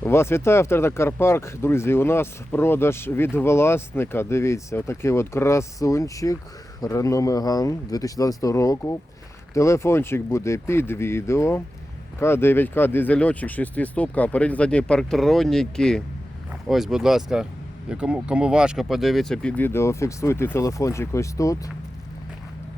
Вас вітає авторитет Карпарк. Друзі, у нас продаж від власника. Дивіться, отакий от красунчик Renault Megane 2012 року. Телефончик буде під відео. К9К дизельочок, 6 ступка, передні задні парктроніки. Ось, будь ласка, кому, кому важко подивитися під відео, фіксуйте телефончик ось тут.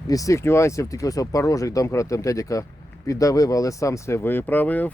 Із цих нюансів тільки ось порожик домкратом дядька піддавив, але сам все виправив.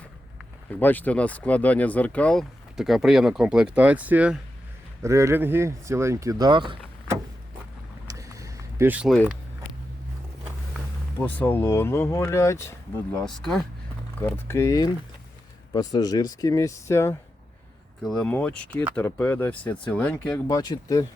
Як бачите, у нас складання зеркал, така приємна комплектація, релінги, ціленький дах. Пішли по салону гулять, будь ласка, карткейн, пасажирські місця, килимочки, торпеда, все ціленьке, як бачите.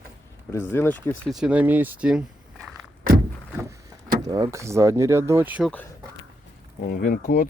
Резиночки всі ці на місці. Так, задній рядочок. Вон він код.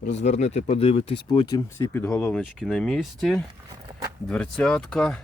Розвернете, подивитись потім. Всі підголовнички на місці. Дверцятка.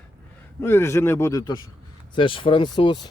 Ну і режи не буде, тож це ж француз,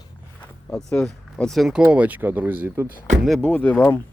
а це оцинковочка, друзі. Тут не буде вам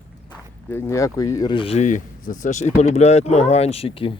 ніякої режі. За це ж і полюбляють маганщики.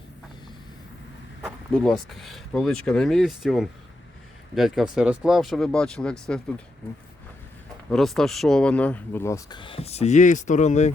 Будь ласка, поличка на місці. Вон. Дядька все розклав, щоб ви бачили, як все тут розташовано. Будь ласка, з цієї сторони.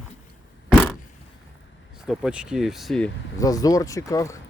Стопачки всі в зазорчиках,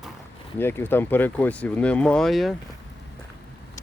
ніяких там перекосів немає.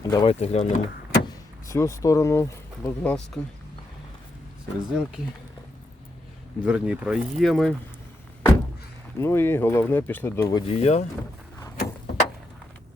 Давайте глянемо цю сторону, будь ласка. Резинки, дверні проєми. Ну і головне пішли до водія.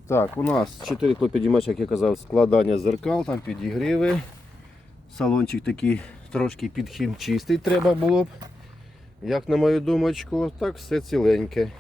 Так, у нас 4 хлопідіймача, як я казав, складання зеркал, там підігріви. Салончик такий трошки підхімчистий треба було б. Як на мою думочку, так все ціленьке.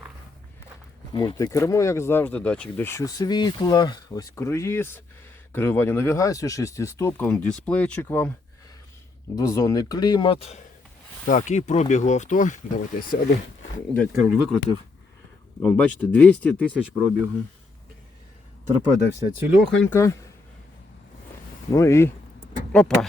Мультикермо, як завжди, датчик дощу світла, ось круїз, керування навігацією, шестистопка, вон дисплейчик вам, двозонний клімат. Так, і пробігу авто. Давайте я сяду. Дядька руль викрутив. Вон, бачите, 200 тисяч пробігу. Торпеда вся цільохонька. Ну і опа!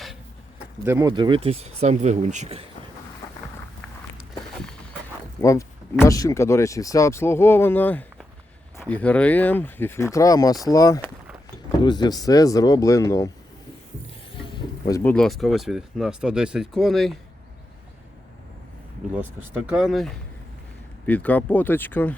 Йдемо дивитись сам двигунчик. Машинка, до речі, вся обслугована. І ГРМ, і фільтра, масла. Друзі, все зроблено. Ось, будь ласка, ось на 110 коней. Будь ласка, стакани, підкапоточка,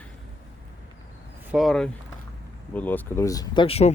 фари. Будь ласка, друзі. Так що,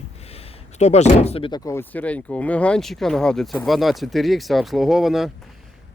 хто бажав собі такого сіренького миганчика, нагадую, це 12 рік, вся обслугована.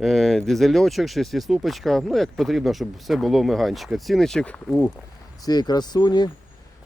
Е, Дизельочок, шестиступочка, ну як потрібно, щоб все було в миганчика. Ціничок у цієї красуні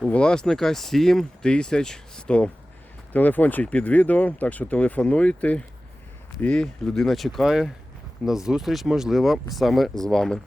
у власника 7100. Телефончик під відео, так що телефонуйте і людина чекає на зустріч, можливо, саме з вами.